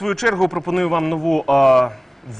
свою чергу пропоную вам нову а,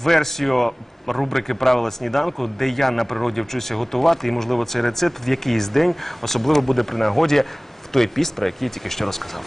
версію рубрики Правила сніданку, де я на природі вчуся готувати, і можливо цей рецепт в якийсь день особливо буде при нагоді в той піст, про який я тільки що розказав.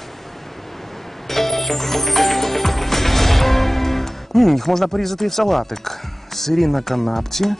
М, Їх можна порізати в салатик. Сирі на канапці,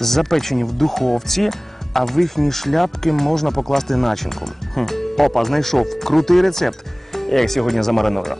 запечені в духовці, а в їхні шляпки можна покласти начинку. Хм. Опа, знайшов крутий рецепт. Я їх сьогодні замариную.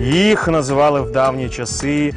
Їх називали в давні часи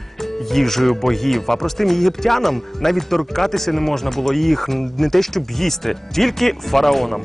їжею богів, а простим єгиптянам навіть торкатися не можна було їх не те, щоб їсти, тільки фараонам.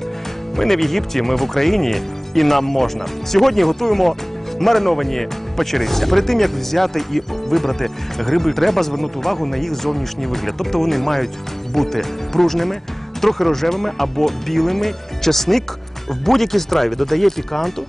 Ми не в Єгипті, ми в Україні, і нам можна. Сьогодні готуємо мариновані печериці. Перед тим як взяти і вибрати гриби, треба звернути увагу на їх зовнішній вигляд. Тобто вони мають бути пружними, трохи рожевими або білими. Чесник в будь-якій страві додає піканту,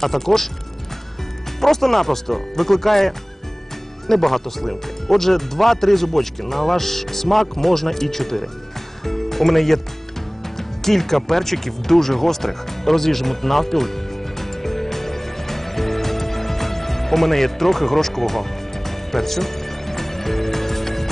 а також просто-напросто викликає небагато слинки. Отже, 2-3 зубочки. На ваш смак можна і 4. У мене є кілька перчиків дуже гострих. Розріжемо навпіл. У мене є трохи грошкового перцю.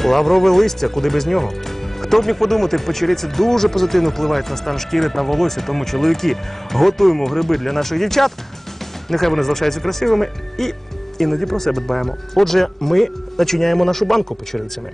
Лаврове листя, куди без нього. Хто б міг подумати, печериці дуже позитивно впливають на стан шкіри та волосся, тому чоловіки готуємо гриби для наших дівчат. Нехай вони залишаються красивими і іноді про себе дбаємо. Отже, ми начиняємо нашу банку печерицями.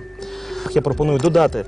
Я пропоную додати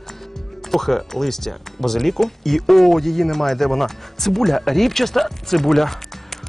трохи листя базиліку. І о, її немає, де вона? Цибуля ріпчаста, цибуля.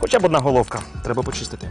Хоча б одна головка. Треба почистити.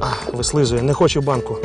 А, вислизує, не хоче в банку.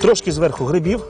Трошки зверху грибів.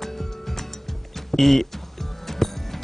І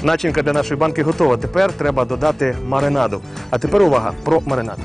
начинка для нашої банки готова. Тепер треба додати маринаду. А тепер увага про маринад.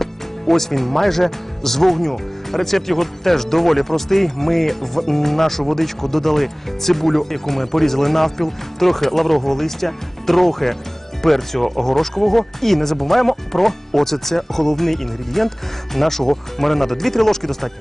Ось він майже з вогню. Рецепт його теж доволі простий. Ми в нашу водичку додали цибулю, яку ми порізали навпіл, трохи лаврового листя, трохи перцю горошкового. І не забуваємо про оце. Це головний інгредієнт нашого маринаду. Дві-три ложки достатньо.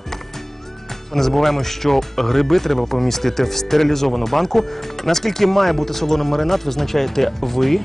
Не забуваємо, що гриби треба помістити в стерилізовану банку. Наскільки має бути солоний маринад, визначаєте ви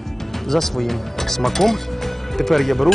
за своїм смаком. Тепер я беру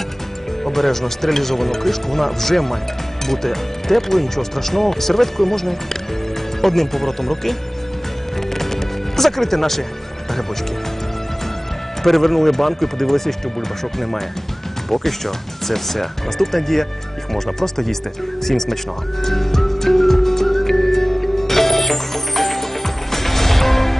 обережно стерилізовану кришку. Вона вже має бути теплою, нічого страшного. Серветкою можна одним поворотом руки закрити наші грибочки. Перевернули банку і подивилися, що бульбашок немає. Поки що це все. Наступна дія їх можна просто їсти. Всім смачного.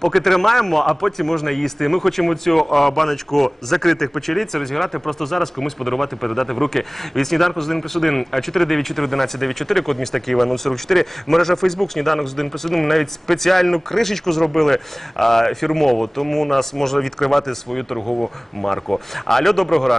Поки тримаємо, а потім можна їсти. Ми хочемо цю а, баночку закритих печеріць розіграти просто зараз, комусь подарувати, передати в руки від сніданку з 1 плюс 1 494 код міста Києва 044, мережа Фейсбук, сніданок з 1 плюс 1. Ми навіть спеціальну кришечку зробили а, фірмову, тому у нас можна відкривати свою торгову марку. Алло, доброго ранку.